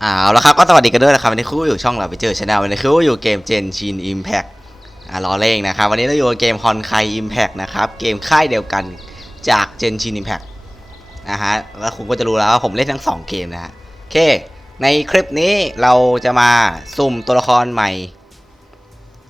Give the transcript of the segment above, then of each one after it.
เอาละครับก็สวัสดีกันด้วยนะครับวันนี้คู่อยู่ช่องเราไปเจอชาแนลวันนี้คู่อยู่เกม Gen Shin Impact อ่ารอเล่งนะครับ วันนี้เราอยู่เกมคอนไค Impact นะครับเกมค่ายเดียวกันจาก Gen Shin Impact นะฮะแล้วคุณก็จะรู้แล้วว่าผมเล่นทั้ง 2 เกมนะฮะโอเค ในคลิปนี้เราจะมาสุ่มตัวละครใหม่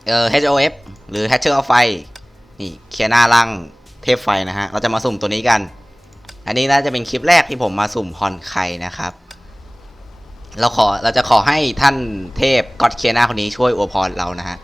เอ่อ HOF หรือ Hatcher of Fire นี่เคียนาลังเทพไฟนะฮะเราจะมาสุ่มตัวนี้กัน อันนี้น่าจะเป็นคลิปแรกที่ผมมาสุ่มฮอนไคนะครับ เราขอเราจะขอให้ท่านเทพก็อดเคียนาคนนี้ช่วยอวยพรเรานะฮะ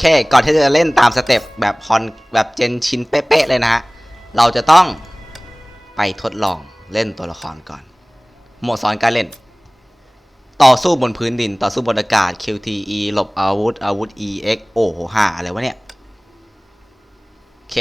แค่ก่อนที่จะเล่นตามสเต็ปแบบฮอนแบบเจนชินเป๊ะๆเลยนะฮะเราจะต้องไปทดลองเล่นตัวละครก่อน หมวดสอนการเล่น ต่อสู้บนพื้นดิน ต่อสู้บนอากาศ QTE หลบอาวุธ อาวุธ EX โอ้โหห่าอะไรวะเนี่ย โอเค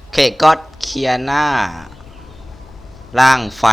โอเคก็อดเคียนาร่างไฟ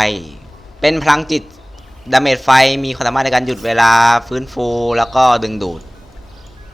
เป็นพลังจิต ดาเมจไฟมีความสามารถในการหยุดเวลาฟื้นฟูแล้วก็ดึงดูด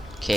โอเค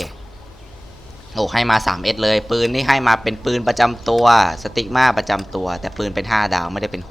โอ้ให้มา 3S เลย ปืนนี่ให้มาเป็นปืนประจำตัว สติกมาประจำตัว แต่ปืนเป็น 5 ดาวไม่ได้เป็น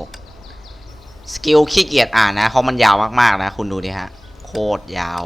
6 สกิลขี้เกียจอ่านนะ เพราะมันยาวมากๆนะ คุณดูดิฮะ โคตรยาว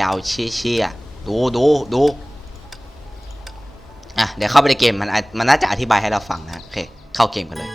ยาวเชี่ยๆดูดูดูอะเดี๋ยวเข้าไปในเกมมันมันน่าจะอธิบายให้เราฟังนะ โอเค เข้าเกมกันเลย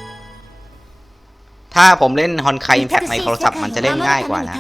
ถ้าผมเล่นฮอนไคอิมแพ t ในโทรศัพท์มันจะเล่นง่ายกว่านะ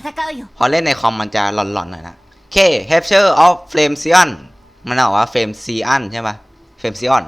พอเล่นในคอมมันจะหลอนๆหน่อยนะโอเค Capture of Flame Sion มันบอกว่า Flame Sion ใช่ปะ Flame Sion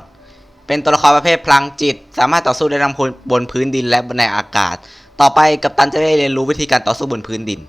เป็นตัวละครประเภทพลังจิต สามารถต่อสู้ได้ทั้งบนพื้นดินและในอากาศ ต่อไปกัปตันจะได้เรียนรู้วิธีการต่อสู้บนพื้นดิน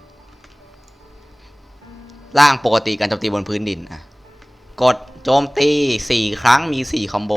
ร่างปกติการโจมตีบนพื้นดินอะกดโจมตี 4 ครั้งมี 4 คอมโบ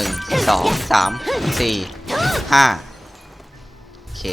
1 2 3 4 5โอ เค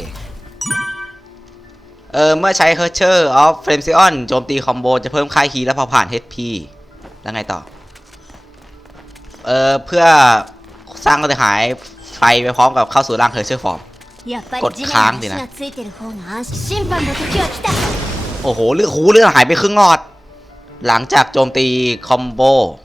เออเมื่อใช้เฮอร์เชอร์ออฟเฟรมซิออนโจมตีคอมโบจะเพิ่มค่าฮีและพอผ่าน HP แล้วไงต่อ เออเพื่อสร้างกระหายไฟไปพร้อมกับเข้าสู่ร่างเฮอร์เชอร์ฟอร์มกดค้างสินะ โอ้โหเลือดหูเลือดหายไปครึ่งหอด หลังจากโจมตีคอมโบ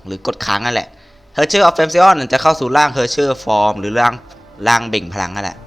หรือกดค้างนั่นแหละ Hercher of f l a มซิออนจะเข้าสู่ร่างเฮอร์เชอร์ฟอร์มหรือร่างร่างเบ่งพลังนั่นแหละ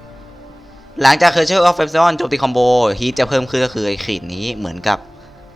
หลังจาก h e r c h e r of f l a m e s i o n โจมตีคอมโบฮีจะเพิ่มขึ้นก็คือไอขีดนี้เหมือนกับ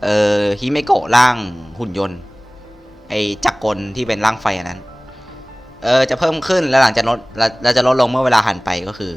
เอ่อฮิเมโกะร่างหุ่นยนต์ ไอจักรกลที่เป็นร่างไฟอันนั้น เออจะเพิ่มขึ้นแล้วหลังจากลดเราจะลดลงเมื่อเวลาหันไปก็คือ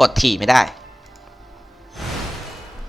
กดถี่ไม่ได้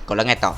กดแล้วไงต่อ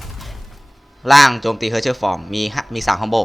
ร่างโจมตีเฮอร์เชอร์ฟอร์มมีฮะมีสามคอมโบ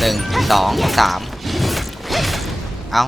หนึ่งสองสามเอา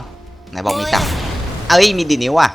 ไหนบอกมีสามเอ้ยมีดีดนิ้วอะ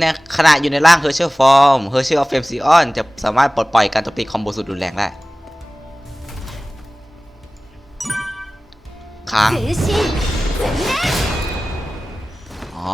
ในขณะอยู่ในร่างเฮอร์เชอร์ฟอร์มเฮอร์เชอร์ออฟเฟมซิออนจะสามารถปลดปล่อยการโจมตีคอมโบสุดรุนแรงได้ค้างอ๋อ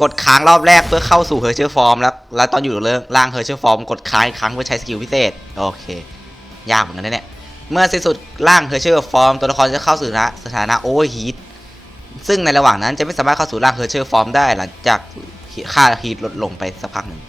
กดค้างรอบแรกเพื่อเข้าสู่เฮอร์เชอร์ฟอร์มแล้ว แล้วตอนอยู่เรื่องล่างเฮอร์เชอร์ฟอร์มกดค้างอีกครั้งเพื่อใช้สกิลพิเศษ โอเค ยากเหมือนกันนะเนี่ย เมื่อสิ้นสุดร่างเฮอร์เชอร์ฟอร์มตัวละครจะเข้าสู่นะสถานะโอเวอร์ฮีท ซึ่งในระหว่างนั้นจะไม่สามารถเข้าสู่ร่างเฮอร์เชอร์ฟอร์มได้หลังจากค่าฮีทลดลงไปสักพักหนึ่ง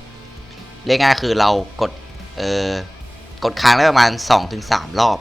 เรียกง่ายคือเรากดเอ่อกดค้างได้ประมาณ 2-3 รอบ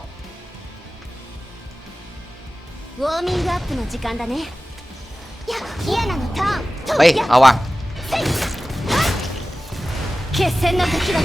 เฮ้ยเอาวะ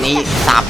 นี่สับ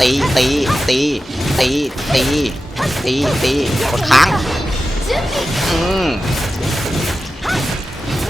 ตีตีตีตีตีตีตีกดค้างอืม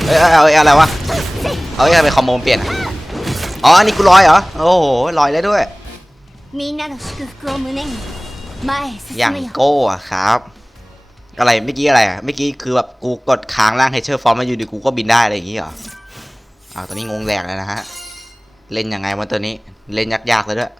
เอ้ยเอาเอาเอาอะไรวะ เอาไอ้ทำไมคอมโบมันเปลี่ยนอะอ๋อ อันนี้กูลอยเหรอ โอ้โหลอยได้ด้วย みんなの祝福を胸に前へ อย่าง 進むよ โก้อะครับ อะไรเมื่อกี้อะไรอะเมื่อกี้คือแบบกูกดค้างล่างเฮเชอร์ฟอร์มมาอยู่ดีกูก็บินได้อะไรอย่างงี้เหรออ้าวตอนนี้งงแหลกเลยนะฮะ เล่นยังไงมันตัวนี้ เล่นยากๆเลยด้วย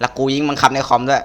แล้วกูยิ่งบังคับในคอมด้วย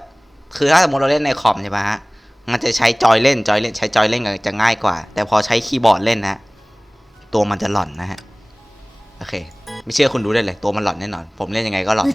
คือถ้าสมมติเราเล่นในคอมใช่ปะฮะ มันจะใช้จอยเล่นจอยเล่นใช้จอยเล่นกันจะง่ายกว่า แต่พอใช้คีย์บอร์ดเล่นนะ ตัวมันจะหล่อนนะฮะ โอเค ไม่เชื่อคุณดูได้เลย ตัวมันหล่อนแน่นอน ผมเล่นยังไงก็หล่อน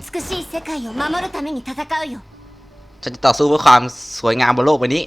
ฉันจะต่อสู้เพื่อความสวยงามบนโลกใบนี้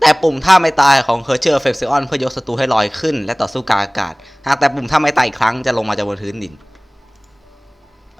แต่ปุ่มท่าไม่ตายของเฮอร์เชอร์เฟมซิออนเพื่อยกศัตรูให้ลอยขึ้น และต่อสู้กาอากาศ หากแต่ปุ่มท่าไม่ตายอีกครั้งจะลงมาจากบนพื้นดิน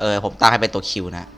เออ ผมตั้งให้เป็นตัวคิวนะ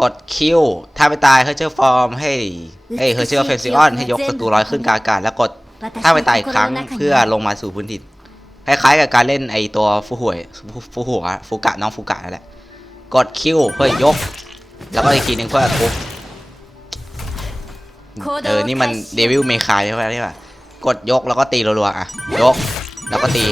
กดคิวท่าไม่ตายเฮอร์เชอร์ฟอร์มให้เอ้เคอร์เชอร์เฟมซิออนให้ยกศัตรูลอยขึ้นกาอากาศ แล้วกดท่าไม่ตายอีกครั้งเพื่อลงมาสู่พื้นดิน คล้ายๆกับการเล่นไอตัวฟูหวยฟูหัวฟูกะน้องฟูกะนั่นแหละ กดคิวเพื่อยก แล้วก็อีกทีหนึ่งเพื่อทุบเออ นี่มันเดวิลเมคายใช่ไหมนี่ป่ะกดยกแล้วก็ตีรัวๆอะ ยก แล้วก็ตี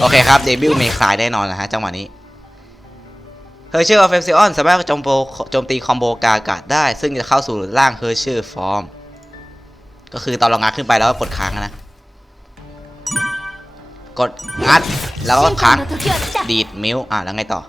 โอเคครับ เดวิลเมคายแน่นอนนะฮะจังหวะนี้เฮอร์เชอร์เฟเซิออนสามารถโจมโปโจมตีคอมโบกากาดได้ ซึ่งจะเข้าสู่ร่างเฮอร์เชอร์ฟอร์ม ก็คือตอนเรางัดขึ้นไปแล้วกดค้างนะ กดงัดแล้วก็ค้างดีดมิวอะแล้วไงต่อ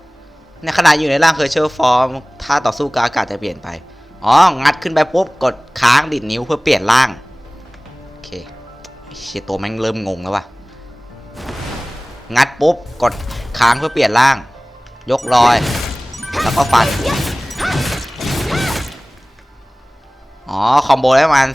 ในขณะอยู่ในร่างเคยเชอร์ฟอร์มถ้าต่อสู้กับอากาศจะเปลี่ยนไปอ๋องัดขึ้นไปปุ๊บกดค้างดีดนิ้วเพื่อเปลี่ยนร่างโอเคเียตัวแม่งเริ่มงงแล้วว่ะงัดปุ๊บกดค้างเพื่อเปลี่ยนร่าง ยกลอย แล้วก็ฟันอ๋อ คอมโบได้ประมาณ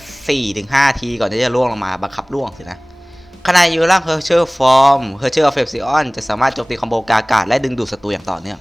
4-5 ทีก่อนที่จะล่วงลงมา บังคับล่วงสินะ ขณะอยู่ล่างเฮอร์เชอร์ฟอร์มเฮอร์เชอร์ออฟเฟปซิออนจะสามารถโจมตีคอมโบกากาศและดึงดูดศัตรูอย่างต่อเนื่อง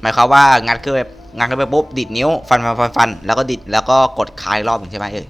หมายความว่างัดเครื่องงัดเข้าไปปุ๊บดิดนิ้วฟันฟันฟันฟันแล้วก็ดิดแล้วก็กดคลายรอบหนึ่งใช่ไหมเอ่ย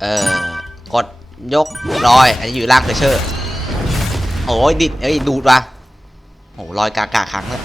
เออกดยกลอย อันนี้อยู่ล่างเฮอร์เชอร์โอ้ยดิดเอ้ยดูดว่ะโอ้ลอยกากาค้างเลย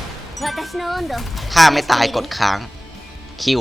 ถ้าไม่ตายกดค้างคิว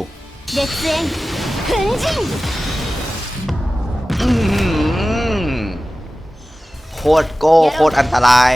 โคตรโก้โคตรอันตราย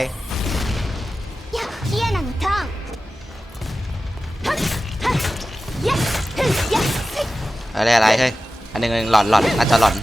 อะไรอะไรเฮ้ยอันหนึ่งหลอนหลอนน่าจะหลอน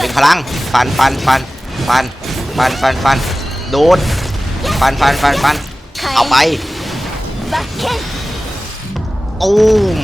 เป็นพลังฟันฟันฟันฟันฟันฟันฟันโดนฟันฟันฟันฟันเอาไปอูม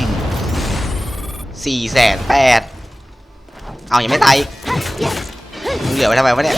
สี่แสนแปดเอายังไม่ตายมึงเหลือไปทำไมวะเนี่ย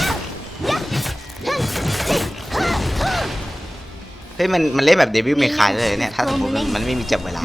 เฮ้ยมันมันเล่นแบบเดวิลเมคายเลยเนี่ย ถ้าสมมติมันไม่มีจับเวลา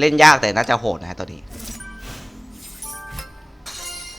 เล่นยากแต่น่าจะโหดนะตัวนี้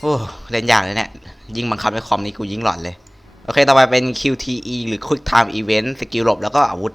โอ้เล่นยากเลยเนี่ย ยิงบังคับในคอมนี้กูยิงหลอนเลย โอเค ต่อไปเป็น QTE หรือ Quick Time Event สกิลหลบแล้วก็อาวุธ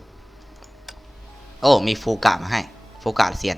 โอ้ มีฟูกะมาให้ ฟูกะเซียน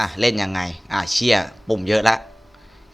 อะ เล่นยังไง อะเชียปุ่มเยอะละ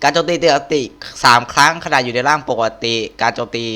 การโจมตีปกติสามครั้งขณะอยู่ในร่างปกติ การโจมตี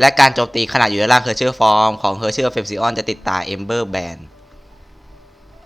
และการโจมตีขณะอยู่ในร่างเฮอร์เชอร์ฟอร์มของเฮอร์เชอร์เฟมซิออนจะติดตาเอมเบอร์แบน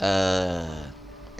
เอ่อ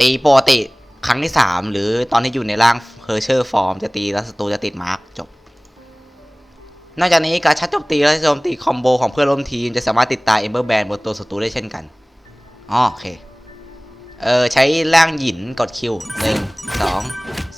ตีปกติครั้งที่ 3 หรือตอนที่อยู่ในร่างเฮอร์เชอร์ฟอร์มจะตีแล้วศัตรูจะติดมาร์กจบ นอกจากนี้การชัดโจมตีและโจมตีคอมโบของเพื่อนร่วมทีมจะสามารถติดตาเอมเบอร์แบนบนตัวศัตรูได้เช่นกันอ๋อโอเค เออใช้ร่างหยินกดคิวหนึ่งสอง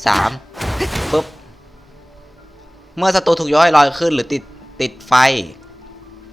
สามปุ๊บ เมื่อศัตรูถูกย้อยลอยขึ้นหรือติดติดไฟ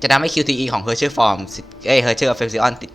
จะทำให้ QTE ของ Herschel Form เอ้ย Herschel of Felsion ติด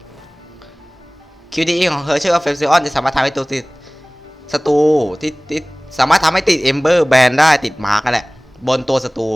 QTE ของ Herschel of Felsion จะสามารถทำให้ตัวติดศัตรูที่ติดสามารถทำให้ติด Ember Band ได้ติดมาร์กนั่นแหละ บนตัวศัตรู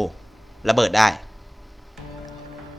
ระเบิดได้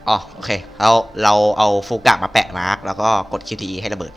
อ๋อโอเคเราเราเอาฟูกะมาแปะมาร์กแล้วก็กด QTE ให้ระเบิด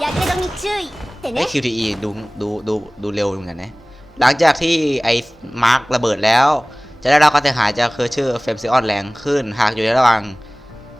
อยาเกดมีชื่อเจุนไห้ QTE ดูดูดูดูเร็วเหมือนกันนะหลังจากที่ไอ้มาร์กระเบิดแล้ว จะได้รับคามเสียหายจากเคอร์เชอร์เฟมซิออนแรงขึ้น หากอยู่ในระหว่าง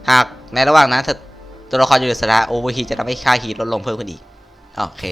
หากในระหว่างนั้นตัวละครอยู่ในสระโอเวอร์ฮีจะทำให้ค่าฮีทลดลงเพิ่มขึ้นอีกโอเค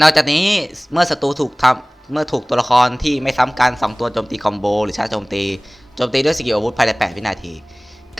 นอกจากนี้เมื่อศัตรูถูกทำเมื่อถูกตัวละครที่ไม่ซ้ำกัน2ตัวโจมตีคอมโบหรือชาโจมตีโจมตีด้วยสกิลอาวุธภายใน 8 วินาที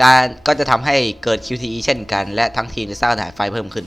การก็จะทำให้เกิด QTE เช่นกัน และทั้งทีมจะสร้างฐานไฟเพิ่มขึ้น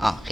โอเค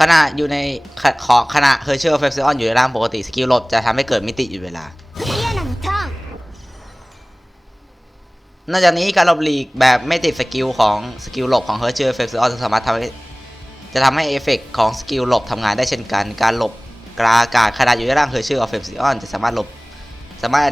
ขณะอยู่ในขอขณะเฮอร์เชอร์เฟสซออนอยู่ในร่างปกติสกิลลบจะทำให้เกิดมิติอยู่เวลานอกจากนี้การหลบหลีกแบบไม่ติดสกิลของสกิลหลบของเฮอร์เชอร์เฟสซออนจะสามารถทำให้จะทำให้เอฟเฟกของสกิลหลบทำงานได้เช่นกัน การหลบ กราอากาศขณะอยู่ในร่างเฮอร์เชอร์เฟสซิออนจะสามารถหลบสามารถ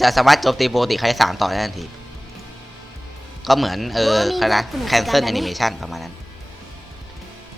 จะสามารถโจมตีปกติครั้งที่สามต่อได้ทันที ก็เหมือนเออคณะ cancel animation ประมาณนั้น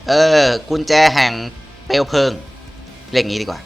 เออ กุญแจแห่งเปลวเพลิง เรียกงี้ดีกว่า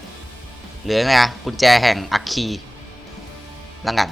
หรือไงนะกุญแจแห่งอัคคีลังกัน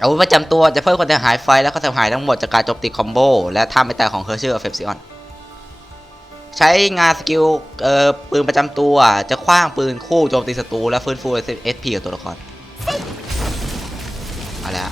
อาวุธประจำตัวจะเพิ่มความเสียหายไฟ และความเสียหายทั้งหมดจากการโจมตีคอมโบ และท่าไม่ตายของเฮอร์เชอร์เฟปซิออน ใช้งานสกิลเอ่อปืนประจำตัวจะคว้างปืนคู่โจมตีศัตรูและฟื้นฟู SP กับตัวละครเอาละ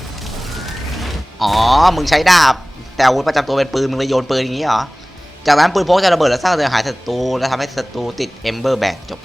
อ๋อ มึงใช้ดาบ แต่อาวุธประจำตัวเป็นปืน มึงเลยโยนปืนอย่างนี้เหรอ จากนั้นปืนพกจะระเบิดและสร้างเสียหายศัตรูและทำให้ศัตรูติดเอมเบอร์แบนจบ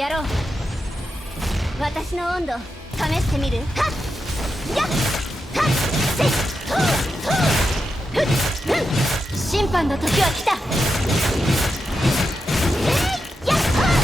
やろう私の温度試してみるはっやっはっせいふうふうふっふっ 審判の時は来たえいやっはっ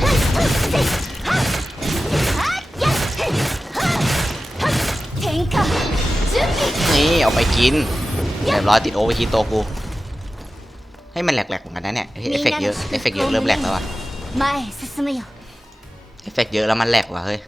ふっふっせいはっはっやっへっはっはっ天下準備 นี่เอาไปกินเรียบร้อยติดโอเวอร์คีตัวกู ให้มันแหลกๆเหมือนกันนะเนี่ยเฮ้ยเอฟเฟกต์เยอะเอฟเฟกต์เยอะเริ่มแหลกแล้วว่ะ 前へ進むよ เอฟเฟกต์เยอะแล้วมันแหลกว่ะเฮ้ย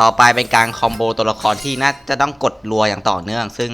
ต่อไปเป็นการคอมโบตัวละครที่น่าจะต้องกดรัวอย่างต่อเนื่อง ซึ่ง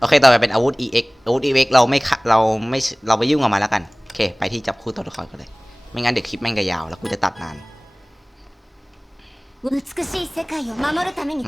โอเค ต่อไปเป็นอาวุธ EX อาวุธ EX เราไม่เราไม่เราไปยุ่งกับมันแล้วกัน โอเค ไปที่จับคู่ตัวละครกันเลย ไม่งั้นเดี๋ยวคลิปแม่งจะยาว แล้วกูจะตัดนาน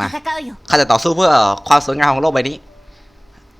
มาข้าจะต่อสู้เพื่อความสวยงามของโลกใบนี้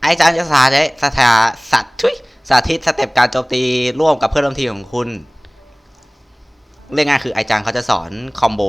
ไอจารย์จะสาธิตสถาสัตว์ทุยสาธิตสเต็ปการโจมตีร่วมกับเพื่อนร่วมทีมของคุณ เรื่องง่ายคือไอจารเขาจะสอนคอมโบ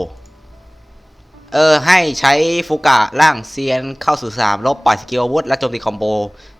เออให้ใช้ฟูกะล่างเซียนเข้าสู่สามลบปล่อยสกิลอาวุธและโจมตีคอมโบ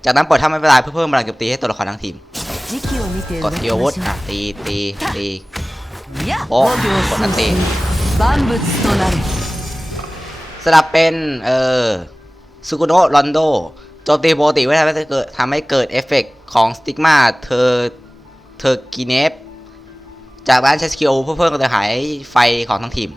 จากนั้นปล่อยท่าไม่เป็นไรเพื่อเพิ่มพลังโจมตีให้ตัวละครทั้งทีมกดสกิลอาวุธอะตีตีตีโอ้กดอันตีสลับเป็นเออซูกุโนะรอนโดโจมตีปกติไม่ทำให้เกิดทำให้เกิดเอฟเฟกของสติกมาเธอเธอกีเนฟจากนั้นใช้สกิลเพื่อเพิ่มกระหายไฟของทั้งทีม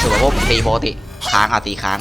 สูบบุาพกตีโบติค้างอะตีค้าง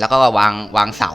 แล้วก็วางวางเสา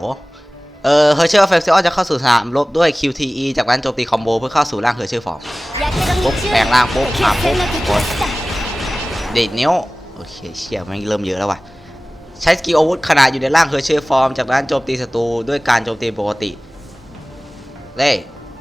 เออเฮอร์เชอร์เฟลซิออนจะเข้าสู่สนามลบด้วย QTE จากนั้นโจมตีคอมโบเพื่อเข้าสู่ร่างเฮอร์เชอร์ฟอร์มปุ๊บแปลงร่างปุ๊บขาปุ๊บกดเด็ดเนี้ยโอเคเชี่ยมันเริ่มเยอะแล้วว่ะ ใช้สกิลอาวุธขนาดอยู่ในร่างเฮอร์เชอร์ฟอร์มจากนั้นโจมตีศัตรูด้วยการโจมตีปกติเล่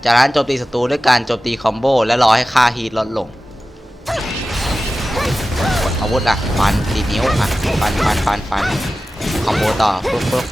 จากนั้นโจมตีศัตรูด้วยการโจมตีคอมโบและรอให้ค่าฮีทลดลง อาวุธอะฟันตีนิ้วอะฟันฟันฟันฟันคอมโบต่อปุ๊บปุ๊บ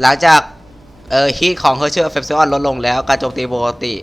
หลังจากเออฮีทของเฮอร์เชอร์เฟมซิออนลดลงแล้วการโจมตีปกติ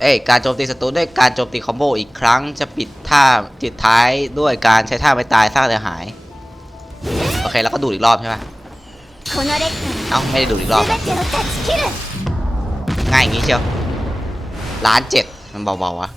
เอ้ยการโจมตีศัตรูด้วยการโจมตีคอมโบอีกครั้งจะปิดท่าจิดท้ายด้วยการใช้ท่าไม่ตายสร้างเสียหาย โอเค แล้วก็ดูอีกรอบใช่ไหมเอ้าไม่ได้ดูอีกรอบ ง่ายอย่างนี้เชียวล้านเจ็ดมันเบาๆวะ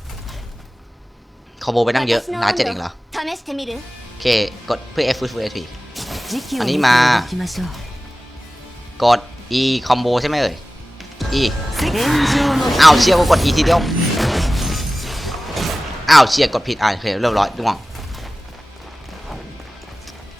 คอมโบไปนั่งเยอะล้าเจ็ดเองเหรอ โอเค กดเพื่อ F ฟื้ฟู HP อันนี้มา กด E คอมโบใช่ไหมเอ่ย E อ้าวเชียร์กด E ทีเดียว อ้าวเชียร์กดผิดอ่านโอเคเรียบร้อยด่วง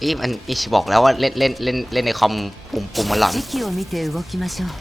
อีมันอีชบอกแล้วว่าเล่นเล่นเล่นเล่นในคอมปุ่มปุ่มมันหลอน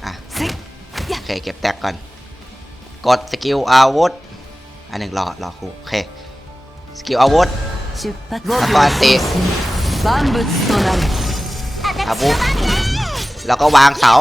อะโอเคเก็บแตกก่อน กดสกิลอาวุธอันหนึ่งรอรอครูโอเค สกิลอาวุธแล้วก็ตะอาวุธแล้วก็วางเสา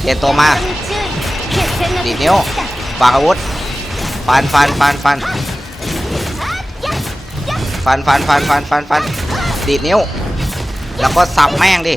เปลี่ยนตัวมาดีนิ้ววางอาวุธฟันฟันฟันฟันฟันฟันฟันฟันฟันฟันดีนิ้ว แล้วก็สับแม่งดิ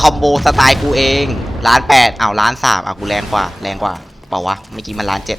คอมโบสไตล์กูเองล้านแปดเอาล้านสามเอากูแรงกว่า แรงกว่าเปล่าวะเมื่อกี้มันล้านเจ็ด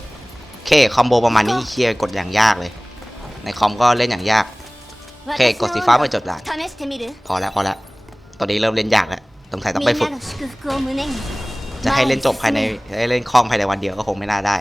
เคคอมโบประมาณนี้เคียกดอย่างยากเลย ในคอมก็เล่นอย่างยากโอเคกดสีฟ้าไพื่จดด่านพอแล้วพอแล้วตอนนี้เริ่มเล่นยากแล้วต้องสัยต้องไปฝึก จะให้เล่นจบภายในให้เล่นคล่องภายในวันเดียวก็คงไม่น่าได้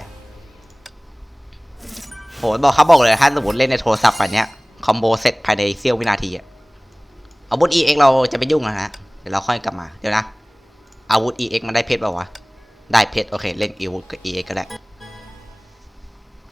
โหบอกเขาบอกเลยถ้าสมมติเล่นในโทรศัพท์แบบนี้คอมโบเสร็จภายในเสี้ยววินาทีอะอาวุธ EX เราจะไปยุ่งนะฮะเดี๋ยวเราค่อยกลับมาเดี๋ยวนะอาวุธ EX มันได้เพชรเปล่าวะได้เพชรโอเค เล่นอาวุธ EX ก็ได้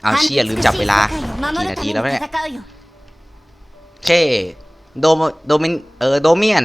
เอาเชียลืมจับเวลากี่นาทีแล้วเนี่ยโอเคโดมโดมินเออโดเมียน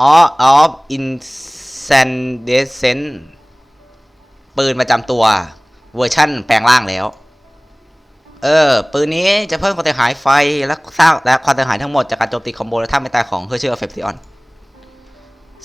ออออฟอินเซนเดเซนปืนประจำตัวเวอร์ชั่นแปลงร่างแล้ว เออ ปืนนี้จะเพิ่มความเสียหายไฟ และสร้างและความเสียหายทั้งหมดจากการโจมตีคอมโบและท่าไม่ตายของเฮอร์เชอร์เฟปซิออน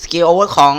สกิลโอเวอร์ของ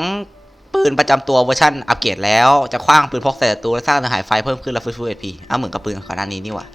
ปืนประจำตัวเวอร์ชันอัปเกรดแล้ว จะคว้างปืนพกใส่ศัตรูและสร้างความเสียหายไฟเพิ่มขึ้นและฟื้นฟูเอพีอ้าเหมือนกับปืนก่อนหน้านี้นี่หว่า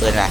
ปืนอะไร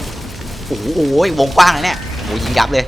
โอ้โหวงกว้างเลยเนี่ยโอ้ยิงยับเลย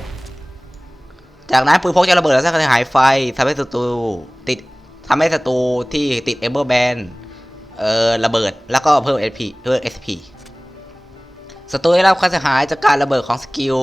จากนั้นปืนพกจะระเบิดแล้วสร้างกระหายไฟทำให้ศัตรูติดทำให้ศัตรูที่ติดเอเบอร์แบนเอ่อระเบิดแล้วก็เพิ่ม SP เพิ่ม SP ศัตรูได้รับความเสียหายจากการระเบิดของสกิล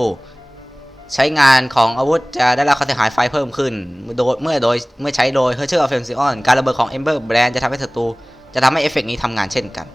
ใช้งานของอาวุธจะได้รับความเสียหายไฟเพิ่มขึ้น โดยเมื่อโดยเมื่อใช้โดยเฮอร์เชอร์ออฟเฟนซิออนการระเบิดของเอมเบอร์แบรนด์จะทำให้ศัตรูจะทำให้เอฟเฟกนี้ทำงานเช่นกัน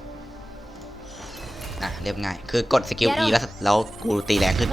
อะเรียบง่าย คือกดสกิล E แล้วแล้วกูตีแรงขึ้น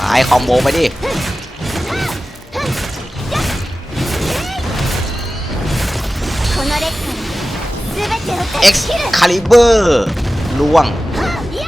ตายคอมโบไปดิเอ็กซ์คาลิเบอร์ ล่วง いや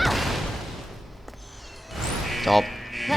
จบ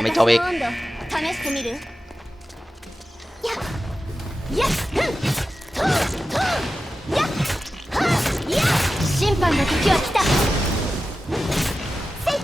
ไม่ 私 จบ の อีก 温度試してみるやっやっふんとうとうやっはっやっ審判の時は来たせい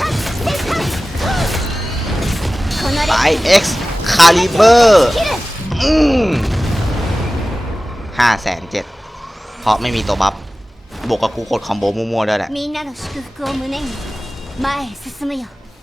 はっせいはっとうこの劣 ไป 化に X คาลิเบอร์ 切る อืมห้าแสนเจ็ดเพราะไม่มีตัวบัฟ บวกกับกูกดคอมโบมั่วๆด้วยแหละ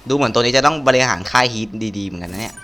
ดูเหมือนตัวนี้จะต้องบริหารค่ายฮีทดีๆเหมือนกันนะเนี่ย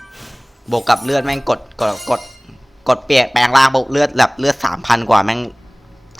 บวกกับเลือดแม่งกดกดกดกดเปลี่ยนแปลงร่างบวกเลือดแบบเลือดสามพันกว่าแม่ง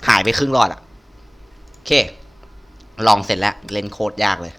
หายไปครึ่งรอดอะโอเค ลองเสร็จแล้วเล่นโคตรยากเลย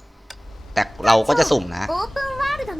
แต่เราก็จะสุ่มนะ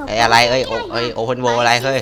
ไอ้อะไรเอ้ยโอ้ยโอเพนโวอะไรเฮ้ย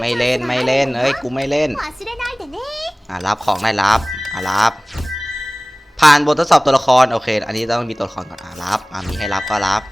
ไม่เล่นไม่เล่นเอ้ยกูไม่เล่นอะรับของได้รับอะรับ ผ่านบททดสอบตัวละครโอเค อันนี้ต้องมีตัวละครก่อนอ่ารับอ่ามีให้รับก็รับ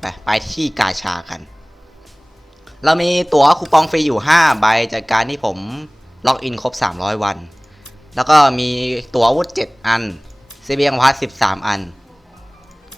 ไปไปที่กาชากัน เรามีตั๋วคูปองฟรีอยู่ 5 ใบจากการที่ผมล็อกอินครบ 300 วัน แล้วก็มีตั๋วอาวุธ7อันเซเบียงพัส13 อัน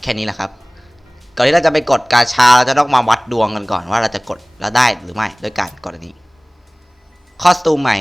แค่นี้แหละครับก่อนที่เราจะไปกดกาชาเราจะต้องมาวัดดวงกันก่อนว่าเราจะกดแล้วได้หรือไม่ด้วยการกดอันนี้คอสตูมใหม่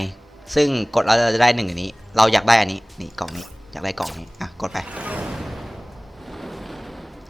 ซึ่งกดแล้วเราจะได้หนึ่งอันนี้ เราอยากได้อันนี้นี่กล่องนี้ อยากได้กล่องนี้ อะ กดไป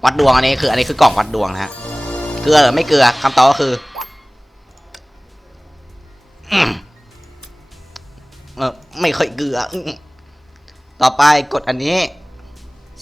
วัดดวงอันนี้คือ อันนี้คือกล่องวัดดวงนะฮะ เกลือหรือไม่เกลือคำตอบก็คือเออไม่ค่อยเกลือ ต่อไปกดอันนี้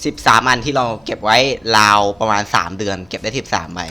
สิบสามอันที่เราเก็บไว้ราวประมาณสามเดือน เก็บได้สิบสามใบ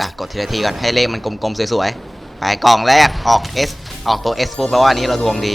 อะกดทีละทีก่อนให้เลขมันกลมๆสวยๆ ไปกล่องแรกออก S ออกตัว S ปุ๊บแปลว่าอันนี้เราดวงดี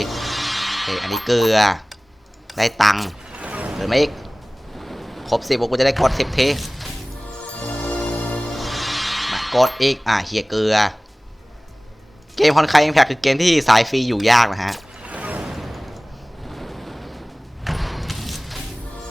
โอเคอันนี้เกลือ ได้ตังค์หรือไม่อีก ครบสิบกูจะได้กดสิบทีมากดอีก อะเฮียเกลือ เกมคอนไคอิมแพคคือเกมที่สายฟรีอยู่ยากนะฮะ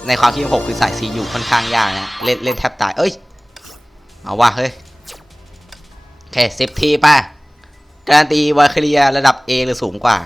ในความคิดของผมคือสายฟรีอยู่ค่อนข้างยากนะ เล่นเล่นแทบตาย เอ้ย เอาว่ะเฮ้ย โอเคสิบทีป่ะการันตีวาคเรียระดับ A หรือสูงกว่า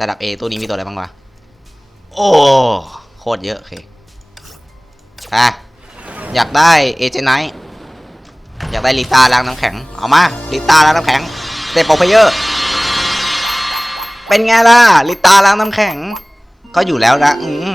ระดับ A ตัวนี้มีตัวอะไรบ้างวะ โอ้โคตรเยอะโอเคอะอยากได้เอเจนไนอยากได้ลิตาล้างน้ำแข็ง เอามาลิตาล้างน้ำแข็งเตะโปรเพเยอร์ เป็นไงล่ะลิตาล้างน้ำแข็ง ก็อยู่แล้วนะอืม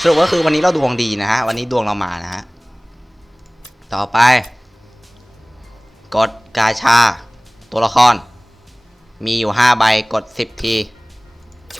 สรุปก็คือวันนี้เราดวงดีนะฮะ วันนี้ดวงเรามานะฮะ ต่อไป กดกาชา ตัวละคร มีอยู่ห้าใบกดสิบที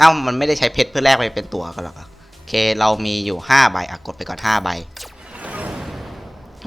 อ้ามันไม่ได้ใช้เพชรเพื่อแลกไปเป็นตัวกันหรอกโอเคเรามีอยู่ห้าใบอะกดไปก่อนห้าใบ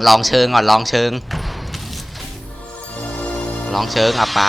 ลองเชิงก่อนลองเชิง ลองเชิงเอาไป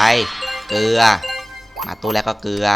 เกลือ มาตู้แรกก็เกลือ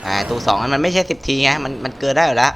แต่ตู้สองมันไม่ใช่สิบทีไงมันมันเกลือได้อยู่แล้ว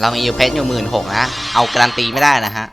เรามีอยู่เพชรอยู่หมื่นหกนะเอาการันตีไม่ได้นะฮะ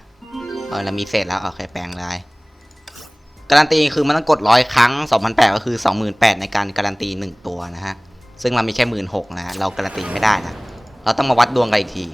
เออเรามีเศษแล้วโอเคแปลงได้ การันตีคือมันต้องกดร้อยครั้ง 2008 ก็คือ 28,000 ในการการันตีหนึ่งตัวนะฮะ ซึ่งเรามีแค่หมื่นหกนะฮะ เราการันตีไม่ได้นะ เราต้องมาวัดดวงกันอีกที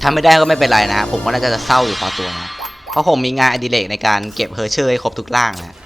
ถ้าไม่ได้ก็ไม่เป็นไรนะฮะผมก็น่าจะเศร้าอยู่พอตัวนะ เพราะผมมีงานอดิเรกในการเก็บเฮอร์เชอร์ให้ครบทุกร่างนะ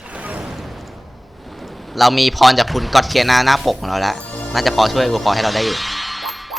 เรามีพรจากคุณก็อตเคียนาหน้าปกของเราแล้ว น่าจะพอช่วยกูพอให้เราได้อยู่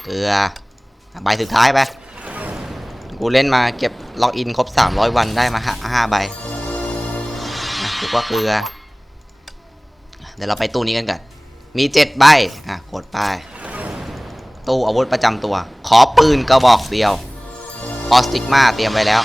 เกลือใบสุดท้ายไป กูเล่นมาเก็บล็อกอินครบ 300 วันได้มาห้าห้าใบ อะกูก็เกลือ เดี๋ยวเราไปตู้นี้กันก่อน มีเจ็ดใบ อะกดไป ตู้อาวุธประจำตัว ขอปืนกระบอกเดียวพอสติกมาเตรียมไว้แล้ว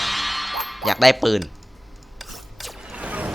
อยากได้ปืน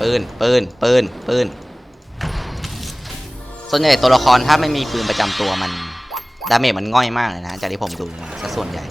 ปืน ปืน ปืน ปืน ส่วนใหญ่ตัวละครถ้าไม่มีปืนประจำตัวมันดาเมจมันง่อยมากเลยนะ จากที่ผมดูมาซะส่วนใหญ่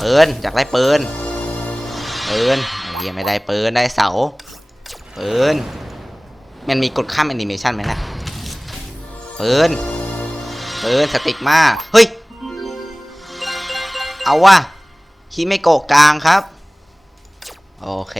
ปืน อยากได้ปืน ปืน เหี้ยไม่ได้ปืนได้เสาปืนมันมีกดข้ามแอนิเมชันไหมนะปืนปืนสติกมาเฮ้ย เอาว่ะคิไม่โกะกลางครับ โอเค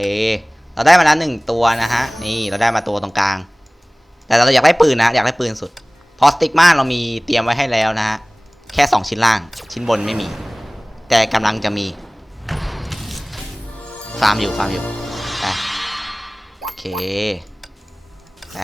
เราได้มาแล้วหนึ่งตัวนะฮะ นี่เราได้มาตัวตรงกลาง แต่เราอยากได้ปืนนะ อยากได้ปืนสุดพราะสติกมาเรามีเตรียมไว้ให้แล้วนะฮะ แค่สองชิ้นล่าง ชิ้นบนไม่มี แต่กำลังจะมี ฟาร์มอยู่ฟาร์มอยู่ไปโอเคไป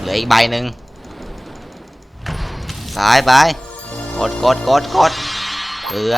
เหลืออีกใบหนึ่งสายไปกดกดกดกดเก้อ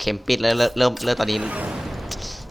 เข็มปิดเลยเริ่มเริ่มเริ่มตอนนี้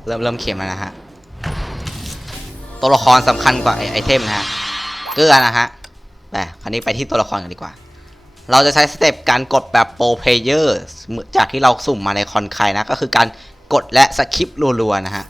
เริ่มเริ่มเข็มแล้วนะฮะตัวละครสำคัญกว่าไอไอเทมนะฮะเกลือนะฮะไปคราวนี้ไปที่ตัวละครกันดีกว่า เราจะใช้สเต็ปการกดแบบโปรเพเยอร์จากที่เราสุ่มมาในคอนไคนะก็คือการ กดและสคิปรัวๆนะฮะ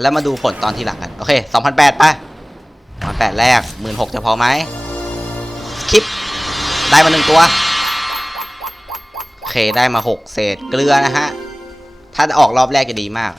แล้วมาดูผลตอนที่หลังกัน โอเค 2008ไป2008 แรก 16,000จะพอไหมสคิป ได้มาหนึ่งตัว โอเค ได้มา 6 เศษเกลือนะฮะ ถ้าออกรอบแรกจะดีมาก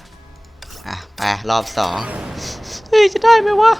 อะ ไป รอบ 2 เฮ้ย จะได้ไหมวะ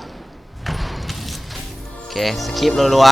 โอเคสคิปรัว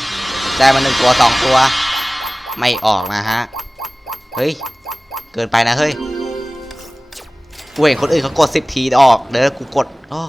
ๆ ได้มาหนึ่งตัวสองตัว ไม่ออกนะฮะ เฮ้ย เกินไปนะเฮ้ย กูเห็นคนอื่นเขากดสิบทีออกเด้อกูกดโอ้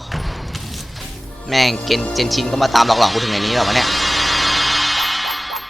แม่งเกนเจนชินก็มาตามหลอกหลอนกูถึงในนี้หรอวะเนี่ย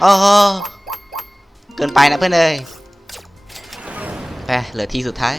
โอ้โหเกินไปนะเพื่อนเอ้ยไปเหลือทีสุดท้าย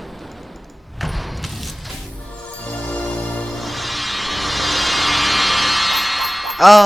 เออ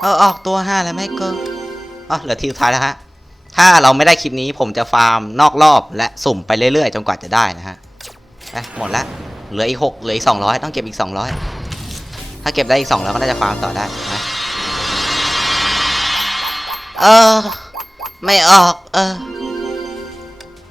เออออกตัวห้าแล้วไม่ก็อ๋อเหลือทีสุดท้ายแล้วฮะถ้าเราไม่ได้คลิปนี้ผมจะฟาร์มนอกรอบและสุ่มไปเรื่อยๆ จนกว่าจะได้นะฮะ ไปหมดละเหลืออีกหกเหลืออีกสองร้อยต้องเก็บอีกสองร้อยถ้าเก็บได้อีกสองร้อยก็น่าจะฟาร์มต่อได้นะเออ ไม่ออก เออ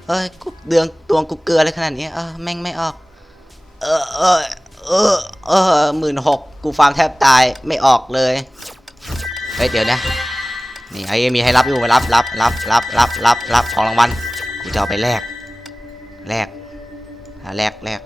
เอ้ยกูเดืองดวงกูเกลืออะไรขนาดนี้เออแม่งไม่ออก เออเออเออเออหมื่นหกกูฟาร์มแทบตายไม่ออกเลยเฮ้ยเดี๋ยวนะนี่ไอ้มีให้รับอยู่ไปรับรับรับรับรับรับรับของรางวัลกูจะเอาไปแลกแลก แลกแลก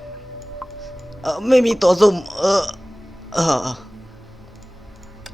เออไม่มีตัวสุ่ม เออ เออ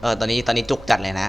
เออ ตอนนี้ตอนนี้จุกจัดเลยนะ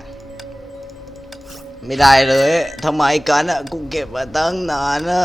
ไม่ได้เลยทำไมกันอะกูเก็บมาตั้งนานอะ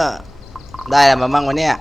ได้อะไรมาบ้างวะเนี่ย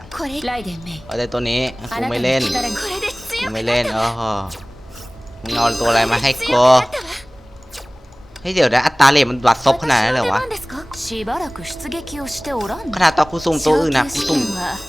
เอาได้ตัวนี้กูไม่เล่นกูไม่เล่นอ๋อมึงอนตัวอะไรมาให้กูเฮ้ยเดี๋ยวนะอัตราเลทมันวัดซบขนาดนั้นเลยวะ しばらく出撃をしておらん ขนาดตอนกูสุ่มตัวอื่นนะกูสุ่ม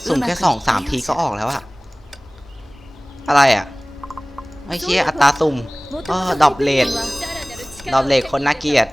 สุ่มแค่สองสาม うまくい ทีก็ออกแล้วอะอะไรอะไอ้เชี่ยอัตราสุ่มเออดรอปเลทดรอปเลทคนน่าเกลียด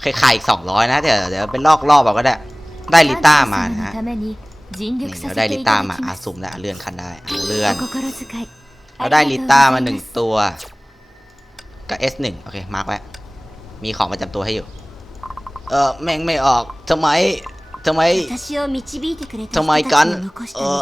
เคยขายอีกสองร้อยนะ เดี๋ยวเดี๋ยวเป็นลอกรอบเอาก็ได้ ได้ลิต้ามานะฮะ ために尽 นี่ 力さ เดี๋ยว せ ได้ て ลิ い ต้า ただき มาอ่ะ ます สุ่มแล้วอ่ะเลื่อนคันได้อ่ะเลื่อน お心遣い เราได้ลิต้ามาหนึ่งตัวกับ S1 โอเค มาร์กไว้ มีของประจำตัวให้อยู่ เออแม่งไม่ออกทำไมทำไมทำไมกัน เออ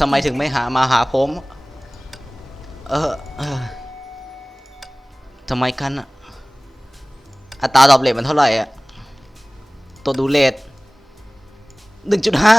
ทำไมถึงไม่หามาหาผม เออเออทำไมกันอะอัตราดรอปเลทมันเท่าไหร่อะตัวดูเลทหนึ่งจุดห้า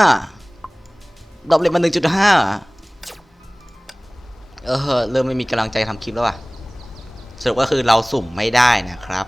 ดรอปเลทมันหนึ่งจุดห้าเออเริ่มไม่มีกำลังใจทำคลิปแล้วอะสรุปก็คือเราสุ่มไม่ได้นะครับ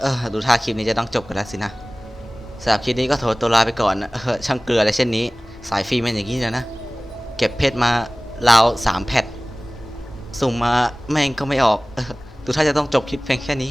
เออดูท่าคลิปนี้จะต้องจบกันแล้วสินะสำหรับคลิปนี้ก็โถตัวลาไปก่อนนะเออช่างเกลืออะไรเช่นนี้ สายฟรีมันอย่างนี้นะนะ เก็บเพชรมาราวสามแพทสุ่มมาแม่งก็ไม่ออกดูท่าจะต้องจบคลิปเพียงแค่นี้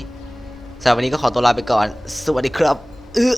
สำหรับวันนี้ก็ขอตัวลาไปก่อน สวัสดีครับเออ